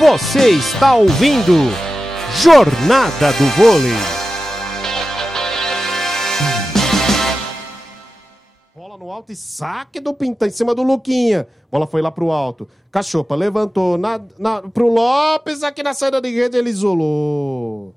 Você está ouvindo Jornada do Vôlei. Bola no alto e saque do Pinta em cima do Luquinha. Bola foi lá pro alto. Cachopa levantou na, na, pro Lopes aqui na saída de rede. Ele isolou.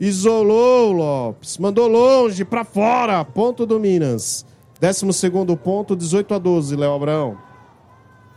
Isolou o Lopes. Mandou longe, pra fora. Ponto do Minas. Décimo segundo ponto, 18 a 12, Léo Abrão.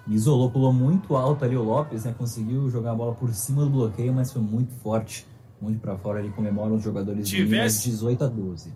Isolou, pulou muito alto ali o Lopes, né? Conseguiu jogar a bola por cima do bloqueio, mas foi muito forte. Muito pra fora ali, comemoram os jogadores de Minas, 18 a 12.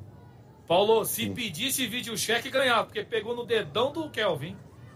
Paulo, se pedisse vídeo cheque, ganhava, porque pegou no dedão do Kelvin.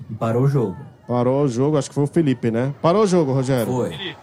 E parou o jogo. Parou o jogo, acho que foi o Felipe, né? Parou o jogo, Rogério. Foi. Felipe.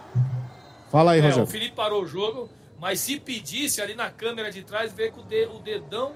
Fala aí, É, Rogério. o Felipe parou o jogo, mas se pedisse ali na câmera de trás, o, de- o dedão,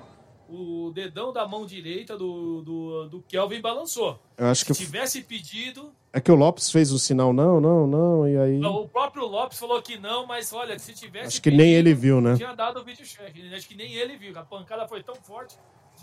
o dedão da mão direita do, do, do Kelvin balançou. Eu acho que Se tivesse pedido, é que o Lopes fez o sinal não, não, não, e aí o próprio Lopes falou que não, mas olha, se tivesse acho que nem ele viu, né? tinha dado o vídeo cheque. Acho que nem ele viu, a pancada foi tão forte.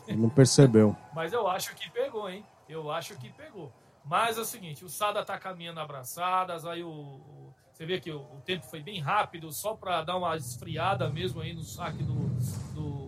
Não percebeu. Mas eu acho que pegou, hein? Eu acho que pegou. Mas é o seguinte, o Sada tá caminhando abraçadas, aí o, o- você vê que o, o tempo foi bem rápido, só para dar uma esfriada mesmo aí no saque do, do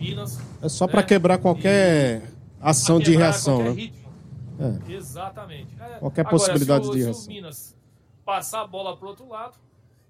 Minas. É só né? pra quebrar qualquer ação Pra de reação, né? ritmo. É. Exatamente. É, Qualquer agora, possibilidade o, de se o reação. Minas passar a bola pro outro lado,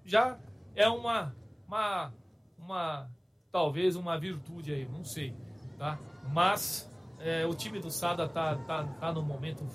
já é uma, uma, uma talvez uma virtude aí, não sei, tá? Mas é, o time do Sada tá, tá, tá num momento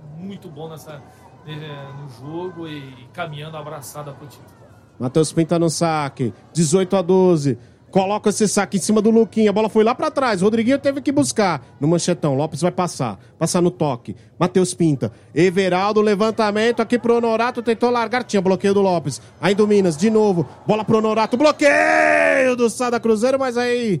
muito bom nessa, eh, no jogo e, e caminhando abraçada pro título. Matheus Pinta no saque. 18 a 12. Coloca esse saque em cima do Luquinha. A bola foi lá pra trás. Rodriguinho teve que buscar no manchetão. Lopes vai passar. Passar no toque. Matheus Pinta. Everaldo, levantamento aqui pro Honorato. Tentou largar. Tinha bloqueio do Lopes. Ainda o Minas, de novo. Bola pro Honorato. Bloqueio do Sada Cruzeiro, mas aí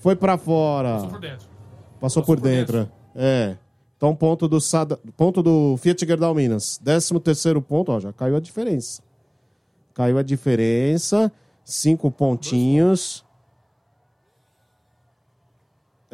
foi pra fora. Passou por dentro. Passou por dentro. É. Então, ponto do, Sada, ponto do Fiat Gerdau Minas. 13 terceiro ponto, ó, já caiu a diferença. Caiu a diferença. Cinco pontinhos.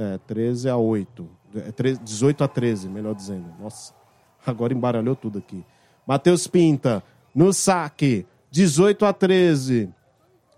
É, 13 a 8. É, 13 18 a 13, melhor dizendo. Nossa, agora embaralhou tudo aqui. Matheus Pinta, no saque. 18 a 13.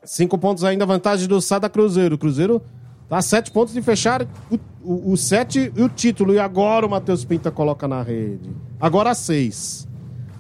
Cinco pontos ainda, vantagem do Sada Cruzeiro. Cruzeiro tá sete pontos de fechar o, o, o sete e o título. E agora o Matheus Pinta coloca na rede. Agora a seis.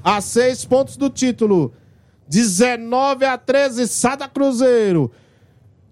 A seis pontos do título. 19 a 13, Sada Cruzeiro.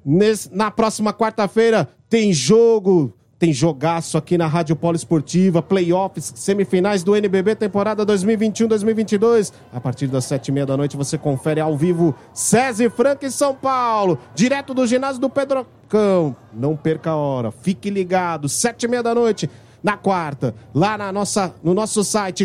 Nesse- na próxima quarta-feira tem jogo, tem jogaço aqui na Rádio Polo Esportiva, playoffs, semifinais do NBB temporada 2021-2022. A partir das sete e meia da noite você confere ao vivo César Franca em São Paulo, direto do ginásio do Pedrocão. Não perca a hora, fique ligado, sete e meia da noite. Na quarta, lá na nossa, no nosso site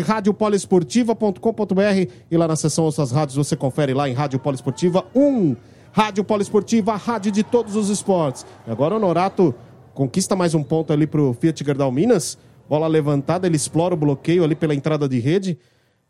radiopoliesportiva.com.br e lá na seção Ouça as Rádios você confere lá em Rádio Poliesportiva 1. Rádio Poliesportiva, a rádio de todos os esportes. E agora o Norato conquista mais um ponto ali pro Fiat Gerdau Minas. Bola levantada, ele explora o bloqueio ali pela entrada de rede.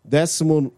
Décimo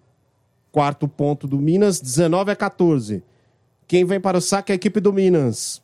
quarto ponto do Minas, 19 a 14. Quem vem para o saque é a equipe do Minas.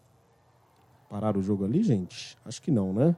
Pararam o jogo ali, gente? Acho que não, né?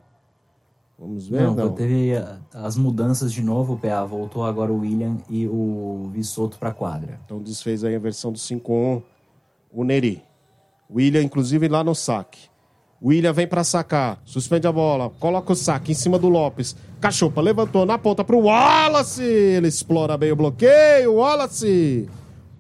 Vamos ver. Não, Não. teve ah, as mudanças de novo, o PA. Voltou agora o William e o Vissoto pra quadra. Então desfez aí a versão do 5-1 o Neri. William, inclusive, lá no saque. William vem pra sacar, suspende a bola, coloca o saque em cima do Lopes. Cachopa levantou na ponta pro Wallace. Ele explora bem o bloqueio. Wallace.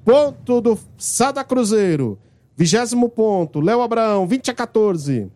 Ponto do Sada Cruzeiro. Vigésimo ponto. Léo Abraão, 20 a 14.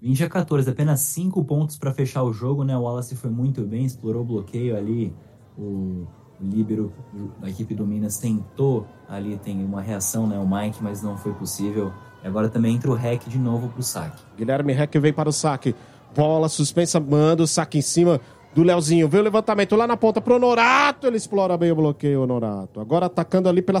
20 a 14, apenas 5 pontos para fechar o jogo, né? O Wallace foi muito bem, explorou o bloqueio ali. O líbero da equipe do Minas tentou ali, tem uma reação, né? O Mike, mas não foi possível. E agora também entra o Rec de novo pro saque. Guilherme Reck vem para o saque. Bola suspensa, manda o saque em cima do Leozinho. Vê o levantamento lá na ponta pro Honorato. Ele explora bem o bloqueio, Honorato. Agora atacando ali pela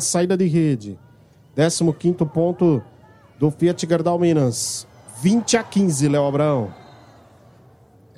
saída de rede. 15 ponto do Fiat Gerdau Minas. 20 a 15, Léo Abrão.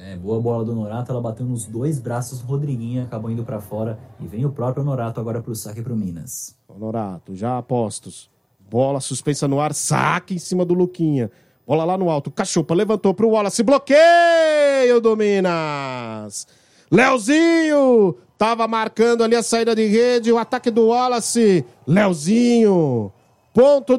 É, boa bola do Norato, ela bateu nos dois braços, Rodriguinho acabou indo para fora e vem o próprio Norato agora pro saque pro Minas. Honorato, já apostos. Bola suspensa no ar, saque em cima do Luquinha. Bola lá no alto, Cachupa levantou pro Wallace, bloqueio do Minas. Leozinho Tava marcando ali a saída de rede, o ataque do Wallace. Leozinho. Ponto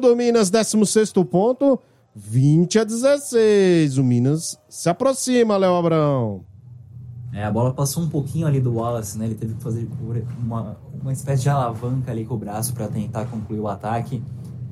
do Minas, 16 ponto. 20 a 16. O Minas se aproxima, Léo Abrão. É, a bola passou um pouquinho ali do Wallace, né? Ele teve que fazer uma, uma espécie de alavanca ali com o braço para tentar concluir o ataque.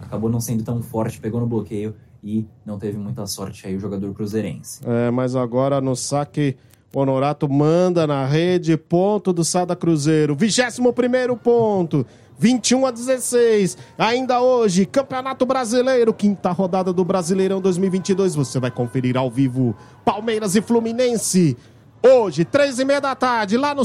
Acabou não sendo tão forte, pegou no bloqueio e não teve muita sorte aí o jogador cruzeirense. É, mas agora no saque, o Honorato manda na rede, ponto do Sada Cruzeiro. 21 primeiro ponto. 21 a 16. Ainda hoje, Campeonato Brasileiro, quinta rodada do Brasileirão 2022. Você vai conferir ao vivo Palmeiras e Fluminense. Hoje, três e meia da tarde, lá no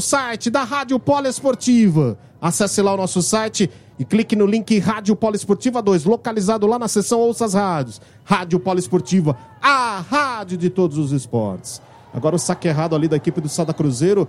site da Rádio Poliesportiva. Acesse lá o nosso site e clique no link Rádio Poliesportiva 2, localizado lá na seção Ouça as Rádios. Rádio Poliesportiva, a rádio de todos os esportes. Agora o saque errado ali da equipe do Sada Cruzeiro,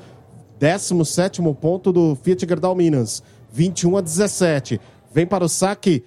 17 ponto do Fiat Gerdau Minas. 21 a 17. Vem para o saque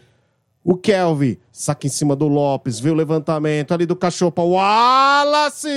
o Kelvin. Saque em cima do Lopes. Vê o levantamento ali do Cachopa. Wallace!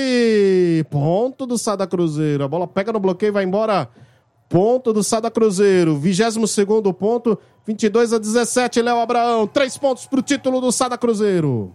Ponto do Sada Cruzeiro. A bola pega no bloqueio vai embora. Ponto do Sada Cruzeiro. 22 ponto. 22 a 17. Léo Abraão. Três pontos para o título do Sada Cruzeiro.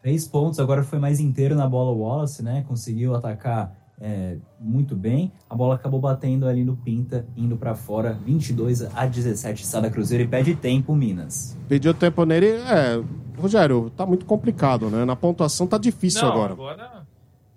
Três pontos. Agora foi mais inteiro na bola o Wallace, né? Conseguiu atacar é, muito bem. A bola acabou batendo ali no Pinta, indo para fora, 22 a 17, Sada Cruzeiro e pede tempo, Minas. Pediu tempo nele, é. Rogério, tá muito complicado, né? Na pontuação tá difícil não, agora. agora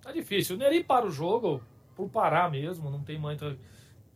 tá difícil. O Neri para o jogo por parar mesmo, não tem muito.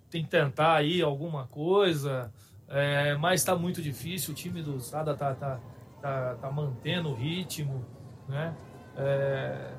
Tem que tentar aí alguma coisa, é, mas tá muito difícil. O time do Sada tá, tá, tá, tá mantendo o ritmo, né? É,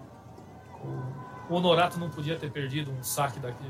o, o Honorato não podia ter perdido um saque daqui,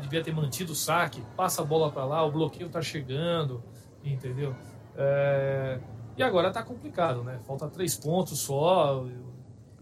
devia ter mantido o saque, passa a bola para lá, o bloqueio tá chegando, entendeu? É, e agora tá complicado, né? Falta três pontos só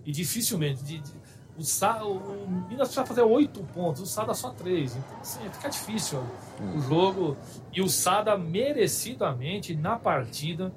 e dificilmente. De, de, o, Sa, o Minas precisa fazer oito pontos, o Sada só três. Então, assim, fica difícil ó, o jogo. E o Sada merecidamente na partida,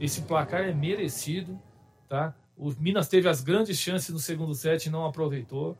esse placar é merecido, tá? O Minas teve as grandes chances no segundo set e não aproveitou.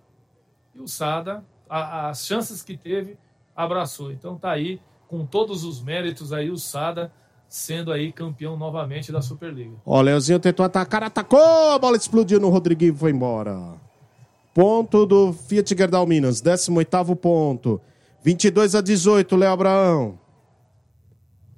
E o Sada, a, as chances que teve, abraçou. Então tá aí, com todos os méritos aí, o Sada sendo aí campeão novamente da Superliga. Ó, o Leozinho tentou atacar, atacou, a bola explodiu no Rodriguinho e foi embora. Ponto do Fiat Gerdau Minas, 18º ponto. 22 a 18, Léo Abraão.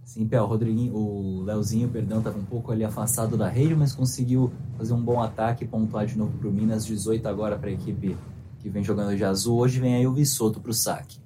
Sim, Pé, o Rodriguinho, o Leozinho, perdão, estava um pouco ali afastado da rede, mas conseguiu fazer um bom ataque e pontuar de novo para o Minas, 18 agora para a equipe que vem jogando de azul. Hoje vem aí o Vissoto para o saque.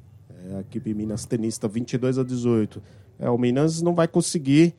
É, a equipe Minas tenista, 22 a 18. É, o Minas não vai conseguir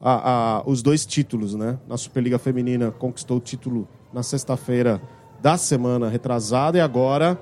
a, a, os dois títulos, né? Na Superliga Feminina conquistou o título na sexta-feira da semana retrasada e agora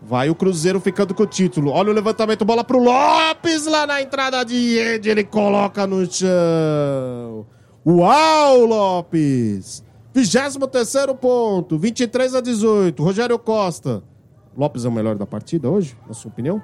vai o Cruzeiro ficando com o título. Olha o levantamento, bola pro Lopes lá na entrada de Ed, ele coloca no chão. Uau, Lopes! 23 ponto, 23 a 18. Rogério Costa. Lopes é o melhor da partida hoje, na sua opinião?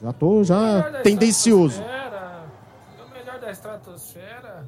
Já tô já tendencioso. É o melhor da estratosfera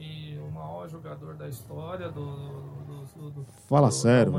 e o maior jogador da história do. do, do Fala do, sério,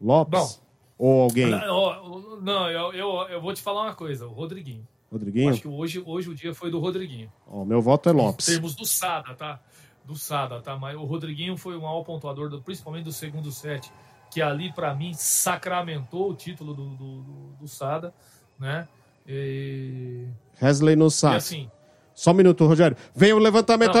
Lopes? Bom, ou alguém? Não, não eu, eu, eu vou te falar uma coisa, o Rodriguinho. Rodriguinho? Eu acho que hoje, hoje o dia foi do Rodriguinho. Ó, meu voto é Lopes. Em termos do Sada, tá? Do Sada, tá? Mas o Rodriguinho foi o maior pontuador, do, principalmente do segundo set, que ali, para mim, sacramentou o título do, do, do, do Sada, né? E... Hesley no saque. assim, só um minuto, Rogério. Vem o levantamento Não,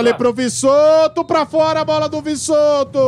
ali claro. pro Vissoto, pra fora a bola do Vissoto!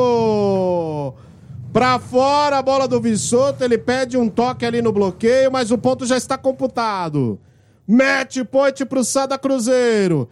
Pra fora a bola do Vissoto, ele pede um toque ali no bloqueio, mas o ponto já está computado. Mete point pro Sada Cruzeiro.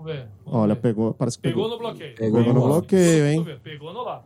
Vamos ver. Vamos Olha, ver. pegou. Parece que pegou. Pegou no bloqueio. Pegou, pegou no bloqueio, hein? Pegou no lado.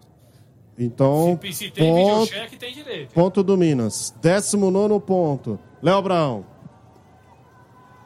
Então. Se, se tem ponto, videocheque, tem direito. Ponto do Minas. 19 ponto. Léo Brown.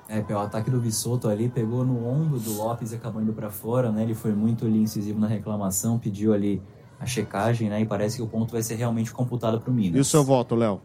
É, o ataque do Vissoto ali pegou no ombro do Lopes e acabou indo pra fora, né? Ele foi muito ali incisivo na reclamação, pediu ali a checagem, né? E parece que o ponto vai ser realmente computado pro Minas. E o seu voto, Léo?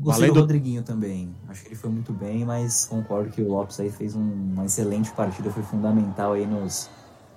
Gostei do, do Rodriguinho também. Acho que ele foi muito bem, mas concordo que o Lopes aí fez um, uma excelente partida, foi fundamental aí nos,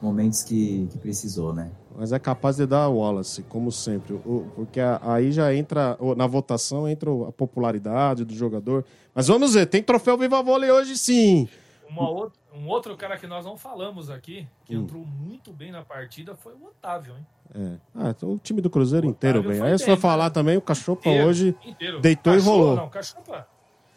momentos que, que precisou, né? Mas é capaz de dar o Wallace, como sempre. O- Porque a- aí já entra, o- na votação entra a popularidade do jogador. Mas vamos ver, tem troféu Viva Vôlei hoje sim. Uma outra, um outro cara que nós não falamos aqui, que Hum. entrou muito bem na partida, foi o Otávio, hein? É. Ah, então o time do Cruzeiro O inteiro Otávio bem. Aí você bem, vai falar né? também, o Cachopa Inteiro, hoje inteiro. deitou e rolou. Não, Cachopa deitou e rolou.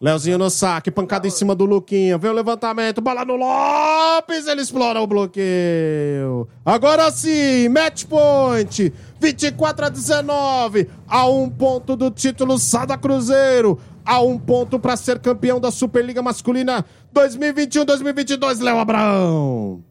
Leozinho no saque, pancada em cima do Luquinha, vem o levantamento, bola no Lopes, ele explora o bloqueio. Agora sim, match point, 24 a 19, a um ponto do título Sada Cruzeiro, a um ponto para ser campeão da Superliga Masculina 2021-2022, Léo Abraão.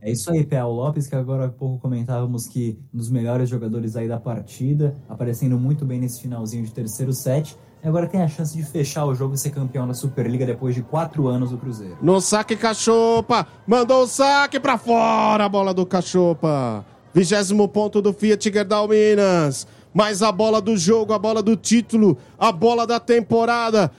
É isso aí. O Lopes, que agora há pouco comentávamos que um dos melhores jogadores aí da partida, aparecendo muito bem nesse finalzinho de terceiro set. Agora tem a chance de fechar o jogo e ser campeão da Superliga depois de quatro anos do Cruzeiro. No saque, Cachopa. Mandou o saque pra fora. A bola do Cachopa. Vigésimo ponto do Fiat Gerdau Minas. Mas a bola do jogo, a bola do título, a bola da temporada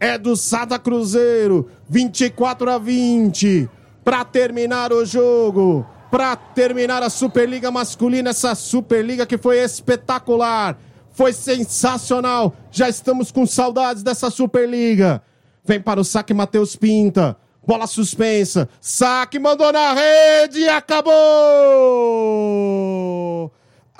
é do Sada Cruzeiro. 24 a 20. Pra terminar o jogo. Pra terminar a Superliga Masculina. Essa Superliga que foi espetacular. Foi sensacional. Já estamos com saudades dessa Superliga. Vem para o saque Matheus Pinta. Bola suspensa. Saque mandou na rede e acabou!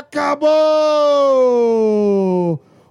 Acabou!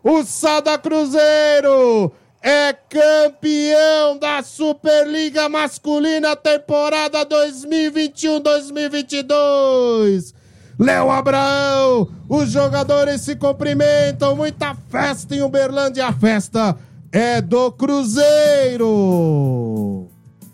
O Sada Cruzeiro é campeão da Superliga Masculina temporada 2021-2022. Léo Abraão, os jogadores se cumprimentam, muita festa em Uberlândia, a festa é do Cruzeiro.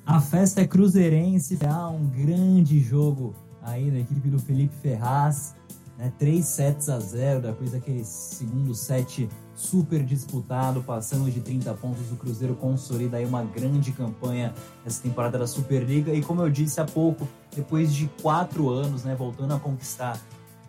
A festa é cruzeirense, há um grande jogo aí da equipe do Felipe Ferraz, né? 3 sets a 0, depois daquele segundo set super disputado, passando de 30 pontos, o Cruzeiro consolida aí uma grande campanha. Nessa temporada da Superliga. E como eu disse há pouco, depois de quatro anos, né, voltando a conquistar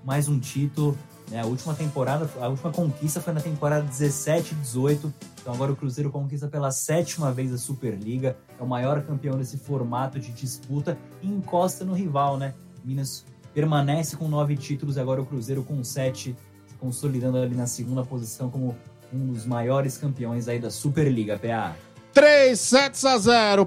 mais um título, né, a última temporada, a última conquista foi na temporada 17-18, então agora o Cruzeiro conquista pela sétima vez a Superliga, é o maior campeão desse formato de disputa. E encosta no rival, né? Minas permanece com nove títulos e agora o Cruzeiro com sete, se consolidando ali na segunda posição como um dos maiores campeões aí da Superliga, PA. 3 sets a 0,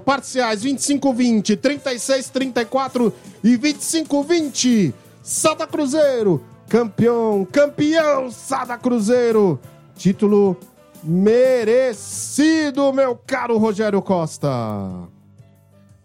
parciais 25-20, 36-34 e 25-20. Sada Cruzeiro, campeão, campeão Sada Cruzeiro. Título merecido, meu caro Rogério Costa.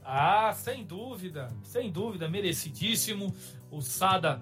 Ah, sem dúvida, sem dúvida, merecidíssimo. O Sada,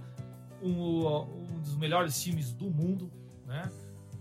um, um dos melhores times do mundo, né?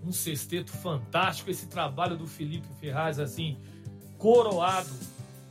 Um sexteto fantástico. Esse trabalho do Felipe Ferraz, assim, coroado,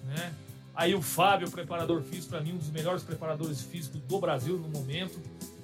né? Aí o Fábio, preparador físico, para mim, um dos melhores preparadores físicos do Brasil no momento,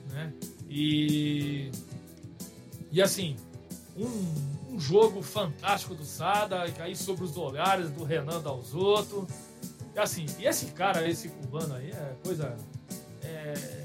né? E, e assim, um, um jogo fantástico do Sada, aí sobre os olhares do Renan Dalzotto. E assim, e esse cara, esse cubano aí, é coisa. é,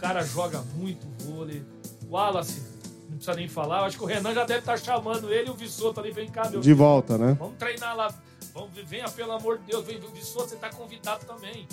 cara joga muito vôlei. O Wallace, não precisa nem falar. Eu acho que o Renan já deve estar chamando ele e o Vissoto ali, vem cá, meu De volta, né? Vamos treinar lá. Vamos, venha, pelo amor de Deus. Vem, Vissoto, você tá convidado também.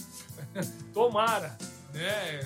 Tomara, né?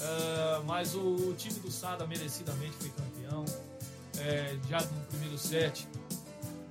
Ah, mas o, o time do Sada merecidamente foi campeão. É, já no primeiro set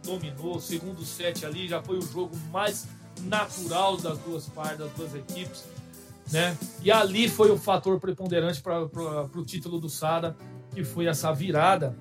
dominou. O segundo set ali já foi o jogo mais natural das duas partes, das duas equipes. Né? E ali foi o fator preponderante para o título do Sada, que foi essa virada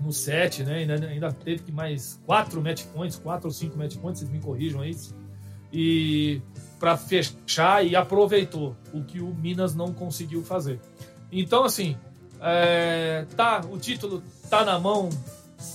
no set, né? Ainda, ainda teve que mais quatro match points, quatro ou cinco match points, vocês me corrijam aí. E para fechar e aproveitou o que o Minas não conseguiu fazer. Então, assim, é, tá, o título tá na mão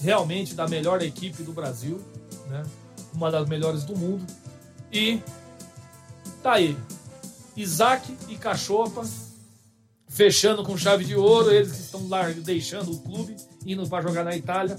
realmente da melhor equipe do Brasil, né? Uma das melhores do mundo. E tá aí. Isaac e Cachopa fechando com chave de ouro, eles que estão lá deixando o clube, indo para jogar na Itália,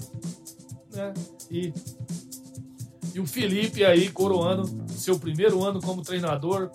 né? E, e o Felipe aí coroando seu primeiro ano como treinador,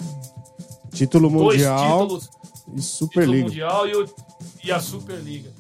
Título dois mundial títulos, e título Superliga. mundial e, o- e a Superliga.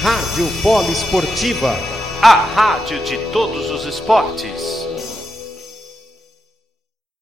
Rádio Polo Esportiva, a rádio de todos os esportes.